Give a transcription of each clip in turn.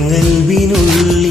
മിഴിപോലെങ്കൽവിനുള്ളിൽ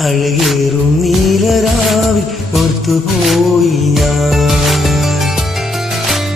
അഴകേറും നീലരാവിൽ ഓർത്തുപോയി ഞാൻ.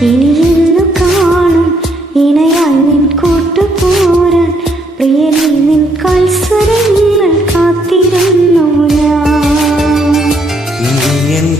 ഇനിയെന്നു കാണും ഇണയായി നിൻ കൂട്ടുപോരാൻ പ്രിയനെ നിൻ കാൽസ്വരങ്ങൾ കാത്തിരുന്നു ഞാൻ.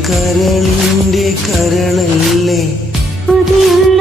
കരളിന്റെ കരളല്ലേ? പുതിയുള്ളൂ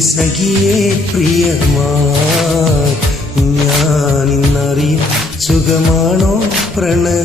സഖിയെ പ്രിയമാ ഞാൻ ഇന്നറിയും സുഖമാണോ പ്രണയം?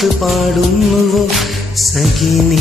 ഓർത്ത് പാടുന്നുവോ സഖിനീ?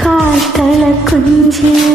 കാൽത്തള കുഞ്ചിയോ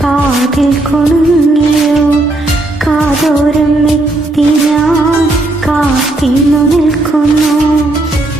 കാതിൽ കുണുങ്ങിയോ കാതോരം എത്തി ഞാൻ കാത്തിന്നു നിൽക്കുന്നു.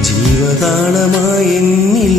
ജീവതാളമായി എന്നിൽ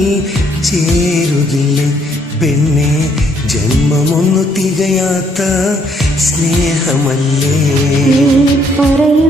ചേരുകില്ലേ പെണ്ണെ ജന്മമൊന്നു തികയാത്ത സ്നേഹമല്ലേ? പറയൂ